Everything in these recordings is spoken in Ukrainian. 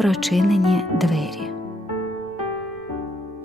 прочинені двері.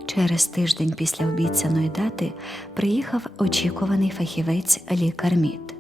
Через тиждень після обіцяної дати приїхав очікуваний фахівець лікар Мід.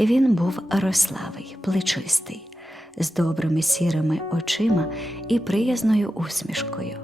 Він був рославий, плечистий, з добрими сірими очима і приязною усмішкою.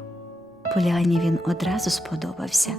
Поляні він одразу сподобався,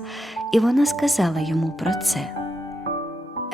і вона сказала йому про це.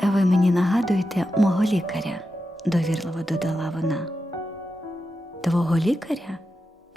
Ви мені нагадуєте мого лікаря, довірливо додала вона. Твого лікаря?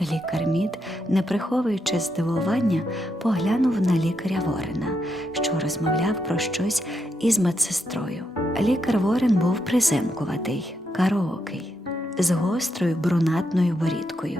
Лікар Мід, не приховуючи здивування, поглянув на лікаря Ворена, що розмовляв про щось із медсестрою. Лікар Ворен був приземкуватий, кароокий, з гострою брунатною борідкою.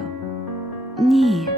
Ні,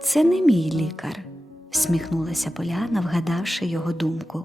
це не мій лікар, всміхнулася Поляна, вгадавши його думку.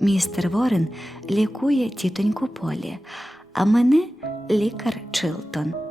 Містер Ворен лікує тітоньку Полі, а мене лікар Чилтон.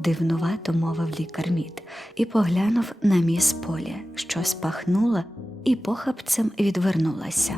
Дивнувато мовив лікар Мід і поглянув на міс Полі, що спахнула і похапцем відвернулася.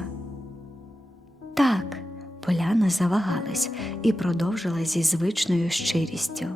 Так, Поляна завагалась і продовжила зі звичною щирістю.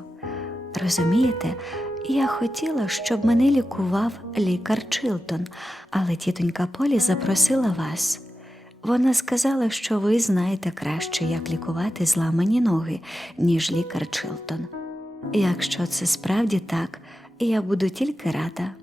Розумієте, я хотіла, щоб мене лікував лікар Чилтон, але тітонька Полі запросила вас. Вона сказала, що ви знаєте краще, як лікувати зламані ноги, ніж лікар Чилтон. Якщо це справді так, я буду тільки рада.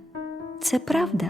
Це правда.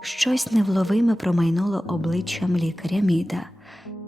Щось невловиме промайнуло обличчям лікаря Міда,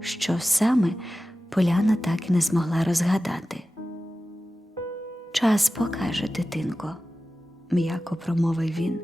що саме Поляна так і не змогла розгадати. Час покаже, дитинко, м'яко промовив він.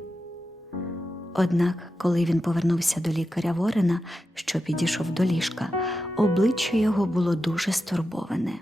Однак, коли він повернувся до лікаря Ворена, що підійшов до ліжка, обличчя його було дуже стурбоване.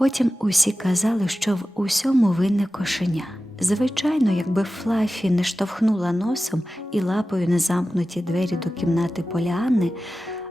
Потім усі казали, що в усьому винне кошеня. Звичайно, якби Флафі не штовхнула носом і лапою не замкнуті двері до кімнати Поліанни,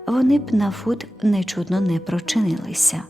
вони б на фут нечудно не прочинилися.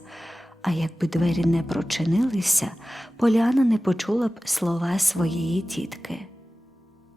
А якби двері не прочинилися, Поляна не почула б слова своєї тітки.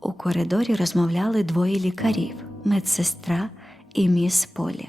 У коридорі розмовляли двоє лікарів медсестра і міс Полі.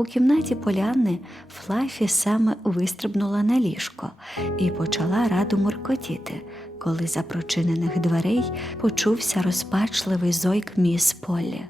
У кімнаті Полянни Флафі саме вистрибнула на ліжко і почала раду муркотіти, коли за прочинених дверей почувся розпачливий зойк міс Полі.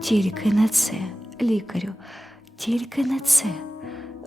Тільки не це, лікарю, тільки не це.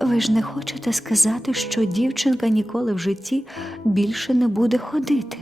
Ви ж не хочете сказати, що дівчинка ніколи в житті більше не буде ходити.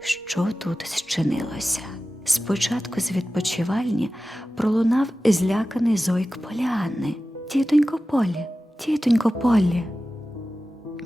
Що тут зчинилося? Спочатку з відпочивальні пролунав зляканий зойк Поліанни. Тітонько Полі, тітонько Полі.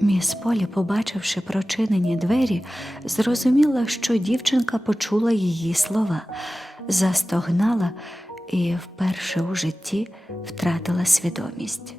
Міс Полі, побачивши прочинені двері, зрозуміла, що дівчинка почула її слова, застогнала і вперше у житті втратила свідомість.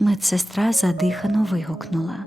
Медсестра задихано вигукнула.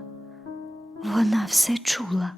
Вона все чула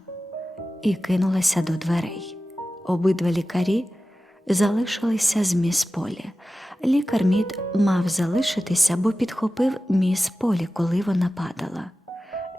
і кинулася до дверей. Обидва лікарі залишилися з міс Полі. Лікар Мід мав залишитися, бо підхопив міс Полі, коли вона падала.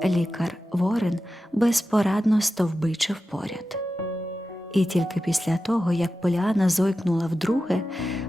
Лікар Ворен безпорадно стовбичив поряд. І тільки після того, як Поліана зойкнула вдруге,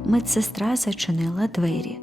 медсестра зачинила двері,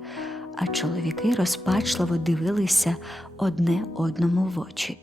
а чоловіки розпачливо дивилися одне одному в очі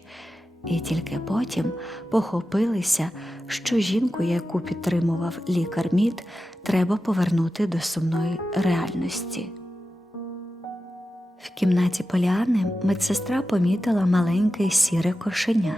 і тільки потім похопилися, що жінку, яку підтримував лікар Мід, треба повернути до сумної реальності. В кімнаті Поліани медсестра помітила маленьке сіре кошеня,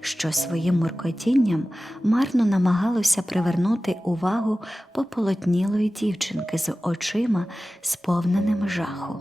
що своїм муркотінням марно намагалося привернути увагу пополотнілої дівчинки з очима, сповненими жаху.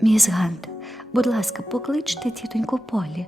Міс Гант, будь ласка, покличте тітоньку Полі.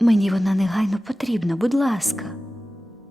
Мені вона негайно потрібна, будь ласка.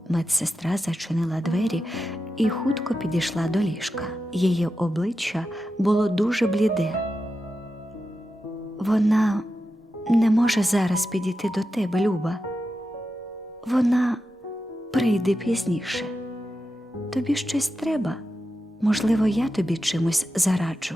Медсестра зачинила двері і хутко підійшла до ліжка. Її обличчя було дуже бліде. Вона не може зараз підійти до тебе, Люба. Вона прийде пізніше. Тобі щось треба. Можливо, я тобі чимось зараджу.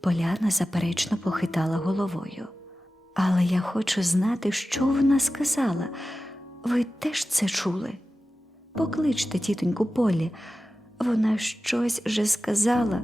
Поляна заперечно похитала головою. Але я хочу знати, що вона сказала. Ви теж це чули? Покличте тітоньку Полі, вона щось же сказала.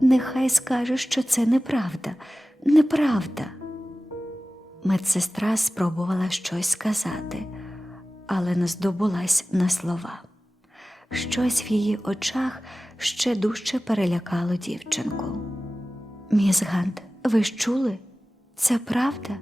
Нехай скаже, що це неправда, неправда. Медсестра спробувала щось сказати, але не здобулась на слова. Щось в її очах ще дужче перелякало дівчинку. Міс Гант, ви ж чули? Це правда?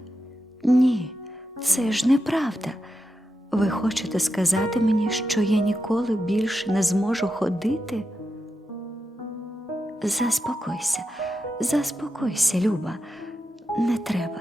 Ні, це ж неправда. Ви хочете сказати мені, що я ніколи більше не зможу ходити? Заспокойся, заспокойся, Люба, не треба,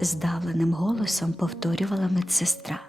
здавленим голосом повторювала медсестра.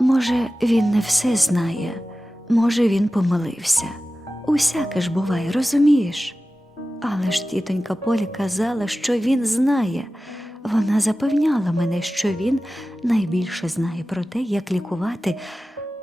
Може, він не все знає, може, він помилився. Усяке ж буває, розумієш? Але ж тітонька Полі казала, що він знає. Вона запевняла мене, що він найбільше знає про те, як лікувати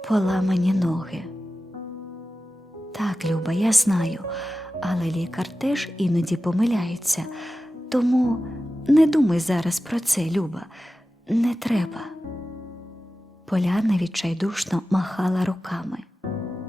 поламані ноги. Так, Люба, я знаю, але лікар теж іноді помиляється. Тому не думай зараз про це, Люба, не треба. Поляна відчайдушно махала руками.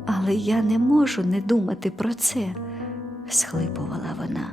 Але я не можу не думати про це, схлипувала вона.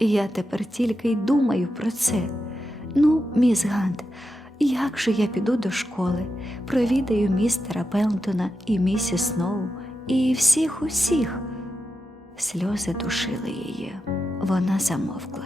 Я тепер тільки й думаю про це. Ну, міс Гант, як же я піду до школи, провідаю містера Пелтона і місіс Сноу, і всіх усіх. Сльози душили її. Вона замовкла.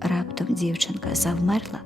Раптом дівчинка завмерла,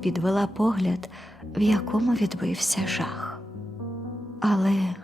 підвела погляд, в якому відбився жах. Але,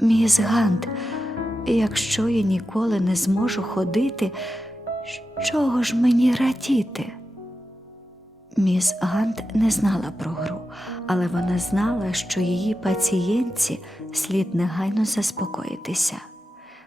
міс Гант, якщо я ніколи не зможу ходити, з чого ж мені радіти? Міс Гант не знала про гру, але вона знала, що її пацієнтці слід негайно заспокоїтися.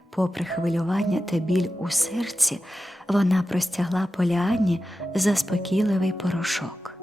Попри хвилювання та біль у серці, вона простягла Поліанні заспокійливий порошок.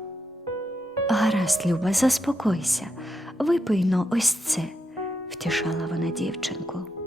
Гаразд, Люба, заспокойся, випий но ось це, втішала вона дівчинку.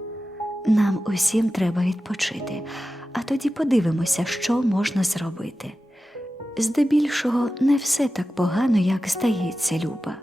Нам усім треба відпочити, а тоді подивимося, що можна зробити. Здебільшого не все так погано, як здається, Люба.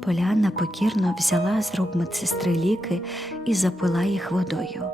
Поляна покірно взяла з рук медсестри ліки і запила їх водою.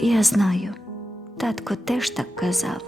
Я знаю, татко теж так казав,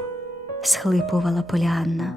схлипувала Поліанна.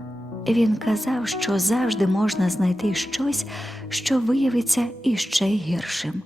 Він казав, що завжди можна знайти щось, що виявиться іще гіршим.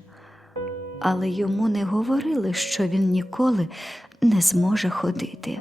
Але йому не говорили, що він ніколи не зможе ходити.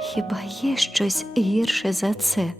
Хіба є щось гірше за це?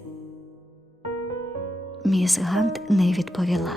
Міс Гант не відповіла.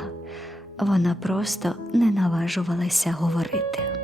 Вона просто не наважувалася говорити.